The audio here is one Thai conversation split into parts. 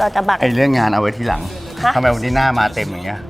เราจะบังไอเรื่องงานเอาไว้ทีหลังฮะ ทำไมวันนี้หน้ามาเต็มอย่างเงี้ย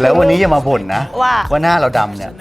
แล้ววันนี้อย่ามาบ่นนะว่าว่าหน้าเราดำเนี่ย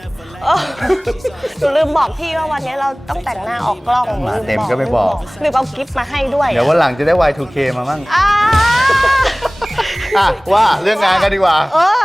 เออหนูลืมบอกพี่ว่าวันนี้เราต้องแต่งหน้าออกกล้องมาเต็มก็ไม่บอกลืมเอากิฟต์มาให้ด้วยเดี๋ยววันหลังจะได้ Y2K มามั่งอ่า อะว่าเรื่องงานกันดีกว่า เออ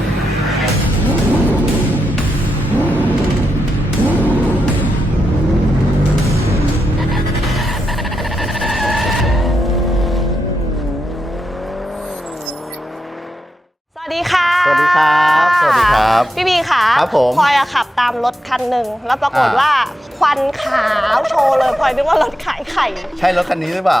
ดีค่ะ สวัสดีครับ สวัสดีครับ พี่บีค่ะครับผมพลอยอะขับตามรถคันหนึ่งแล้วปรากฏอ่าว่าควันขาวโชว์เลยพลอยนึกว่ารถขายไข่ ใช่รถคันนี้หรือเปล่า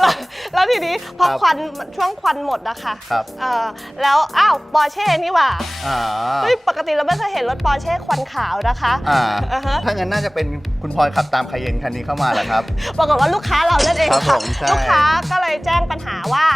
แล้วแล้วทีนี้พอครับควันช่วงควันหมดอะค่ะครับเอ่อแล้วอ้าวปอร์เช่นี่หว่าอ่าเฮ้ยปกติเราไม่เคยเห็นรถปอร์เช่ควันขาวนะคะอ่าอ่าฮะถ้างั้นน่าจะเป็นคุณพลอยขับตามคาเยนคันนี้เข้ามาแหละครับ ปรากฏว่าลูกค้าเรานั่นเองครับค่ะผมใช่ลูกค้าก็เลยแจ้งปัญหาว่า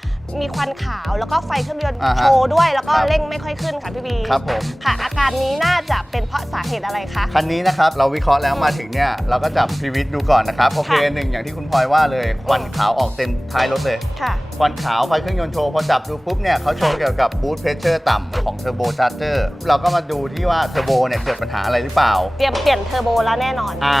มีควันขาวแล้วก็ไฟเครื่องยนต์อ่าฮะโชว์ด้วย แล้วก็ครับเร่งไม่ค่อยขึ้นค่ะพี่บีครับผม ค่ะ อาการนี้น่าจะเป็นเพราะสาเหตุอะไรคะ คันนี้นะครับเราวิเคราะห์แล้วมาถึงเนี่ยเราก็จับพรีวิทดูก่อนนะครับโอเคค่ะ หนึ่งอย่างที่คุณพลอยว่าเลยควันขาวออกเต็มท้ายรถเลย ค่ะ ควันขาวไฟเครื่องยนต์โชว์พอจับดูปุ๊บเนี่ยเขาโชว์เกี่ยวกับบูทเพรสเชอร์ต่ำของเทอร์โบชาร์เจอร์เราก็มาดูที่ว่าเทอร์โบเนี่ยเกิดปัญหาอะไรหรือเปล่า เตรียมเปลี่ยนเทอร์โบแล้วแน่นอน อ่า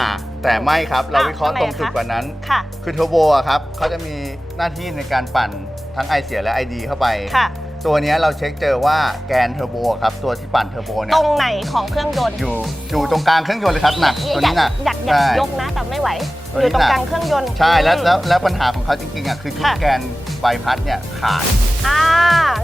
แต่ไม่ครับ เราอ้าววิเคราะห์ทำไมตรงจุดคะกว่านั้น ค่ะ คือเทอร์โบอะครับเขาจะมีหน้าที่ในการปั่นทั้งไอเสียและไอดีเข้าไป ค่ะ ตัวเนี้ยเราเช็คเจอว่าแกนเทอร์โบครับ ตัวที่ปั่นเทอร์โบเนี่ตยรงไหนของเครื่องยนต์อยู่อยู่ตรงกลางเครื่องยนต์เลยครับหนักตัวอยากนี้หนักอยากอยากใช่ ยกนะแต่ไม่ไหว ตัวอนี้ยู่ตรหนังกกลางเครื่องยนต์ใช่แล้วอืม แล้วแล้วปัญหาของเขาจริงๆอะคือชุดค่ะ แกน ใบพัดเนี่ยขาด อ่า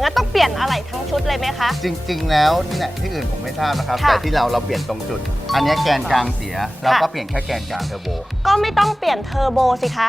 งั้นต้องเปลี่ยนอะไรทั้งชุดเลยไหมคะ จริง ๆ แล้วที่ไหนที่อื่นผมไม่ทราบนะครับ ค่ะแต่ที่เราเราเปลี่ยนตรงจุด อันเนี้ยแกนกลางเสีย เราค่ะ ก็เปลี่ยนแค่แกนกลางเทอร์โบ ก็ไม่ต้องเปลี่ยนเทอร์โบสิคะ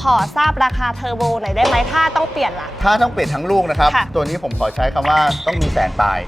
ขอทราบราคาเทอร์โบหน่อยได้ไหมถ้าต้องเปลี่ยนล่ะถ้าต้องเปลี่ยนทั้งลูกนะครับ ค่ะ ตัวนี้ผมขอใช้คำว่าต้องมีแสนปลาย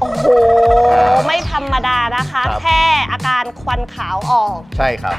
โอ้โหไม่ธรรมดานะคะ ครับ แค่อาการควันขาวออก ใช่ครับ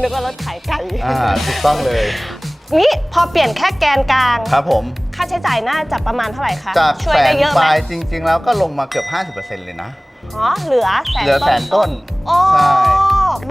นึกว่ารถขายไก่ อ่าถูกต้องเลย นี่พอเปลี่ยนแค่แกนกลาง ครับผม ค่าใช้จ่ายน่าจะประมาณเท่าไหร่คะจากช่วยแสได้นเยอะปไหมลายจริง ๆ แล้วก็ลงมาเกือบ 50%เลยนะ อ๋อเหลือแสนเหลือแสนต้น โอ้ใช่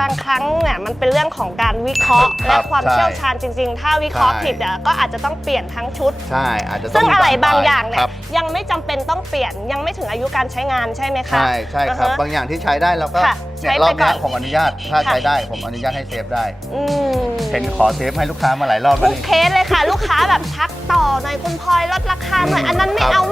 บางครั้งเนี่ยมันเป็นเรื่องของการวิเคราะห์ครัและบความใช่เชี่ยวชาญจริงๆ ถ้าวิเคราะห์ใช่ผิดอะก็อาจจะต้องเปลี่ยนทั้งชุด ใช่อาจจะต้ซึ่งมีอะไรบางปลอย่างเนี่คยรับยังไม่จำเป็นต้องเปลี่ยนยังไม่ถึงอายุการใช้งานใช่ไหมคะใช่ใช่ครับอือฮะบางอย่างที่ใช้ได้เราก็ค่ะเนี่ยใช้รไปอบเนี้ยก่อนผมอนุญาตถ้าค่ะใช้ได้ผมอนุญาตให้เซฟได้อืมเห็นขอเซฟให้ลูกค้ามาหลายรอบแล้วทุกนี่เคสเลยค่ะ ลูกค้าแบบทักต่อหน่อยคุณพลอยลดราคาหน่อยอืมอันนั้นไม่ครับเอา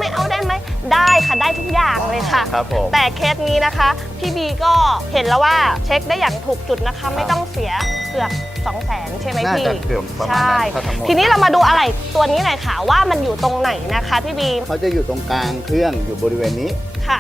ไม่เอาได้ไหมได้ค่ะได้ทุกอย่างเลยค่ะ ครับผม แต่เคสนี้นะคะ พี่บีก็เห็นแล้วว่าเช็คได้อย่างถูกจุดนะคะ ไม่ต้องเสียเกือบ2 0 0 0 0 0ใช่ไหมน่าพี่จะเกือบประมาณใช่นั้นถ้าทั้งหมด ทีนี้เรามาดูอะไรตัวนี้หน่อยค่ะว่ามันอยู่ตรงไหนนะคะพี่บีเขาจะอยู่ตรงกลางเครื่องอยู่บริเวณนี้ค่ะ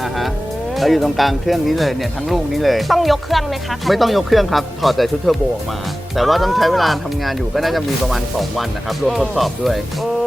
อ่าฮะอืม เขาอยู่ตรงกลางเครื่องนี้เลยเนี่ยทั้งลูกนี้เลย ต้องยกเครื่องไหมคะคันนี้ ไม่ต้องยกเครื่องครับ ถอดแต่ชุดเทอร์โบออกมา แต่ว่าต้องใช้เวลาทำงานอยู่ก็น่าจะมีประมาณ 2 วันนะครับ รวมอืมทดสอบด้วย อืมครับ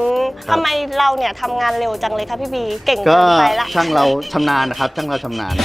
ทำไมเราเนี่ยทำงานเร็วจังเลยคะพี่บี เก่งก็เกินไปละ ช่างเราชำนาญนะครับ ช่างเราชำนาญ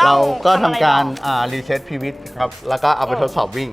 ต้องเราก็ทำทำอะไรการต่อรีเซ็ตพีวิทครับ แล้วก็เอาไปอืมทดสอบวิ่ง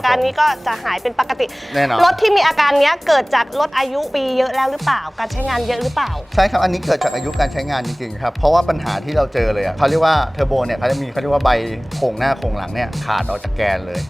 อืมครัอาบการผมนี้ก็จะหายเป็นปกติแน่นอน รถที่มีอาการเนี้ยเกิดจากรถอายุปีเยอะแล้วหรือเปล่า การใช้งานเยอะหรือเปล่า ใช่ครับ อันนี้เกิดจากอายุการใช้งานจริงๆครับ เพราะว่าปัญหาที่เราเจอเลยอะเขาเรียกว่าเทอร์โบเนี่ยเขาจะมีเขาเรียกว่าใบโครงหน้าโครงหลังเนี่ยขาดออกจากแกนเลย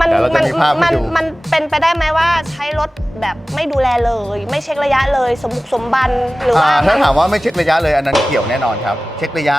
มันเดี๋ยวเราจะมันมีภาพให้มันดู มันเป็นไปได้ไหมว่าใช้รถแบบไม่ดูแลเลย ไม่เช็คระยะเลย สมบุกสมบันหรือว่า อ่าถ้ามันถามว่าไม่เช็คระยะเลยอันนั้นเกี่ยวแน่นอนครับ เช็คระยะ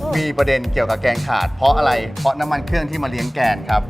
อืมมีประเด็นเกี่ยวกับแกนขาด เพราะอะไร เพราะน้ำมันเครื่องที่มาเลี้ยงแกนครับ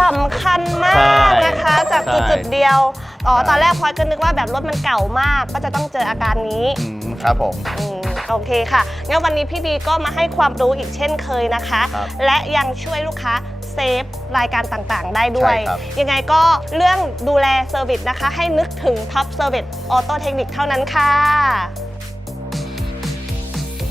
สำคัญมากใช่นะคะ จากจุดใช่จุดเดียว อ๋อใช่ตอนแรกพลอยก็นึกว่าแบบรถมันเก่ามาก ก็จะต้องเจออาการนี้ อืมครับผม อืมโอเคค่ะ งั้นวันนี้พี่บีก็มาให้ความรู้อีกเช่นเคยนะคะ ครับและยังช่วยลูกค้าเซฟรายการต่างๆ ได้ด้วย ใช่ครับ ยังไงก็เรื่องดูแลเซอร์วิสนะคะ ให้นึกถึงท็อปเซอร์วิสออโต้เทคนิคเท่านั้นค่ะ